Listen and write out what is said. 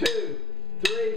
two, three,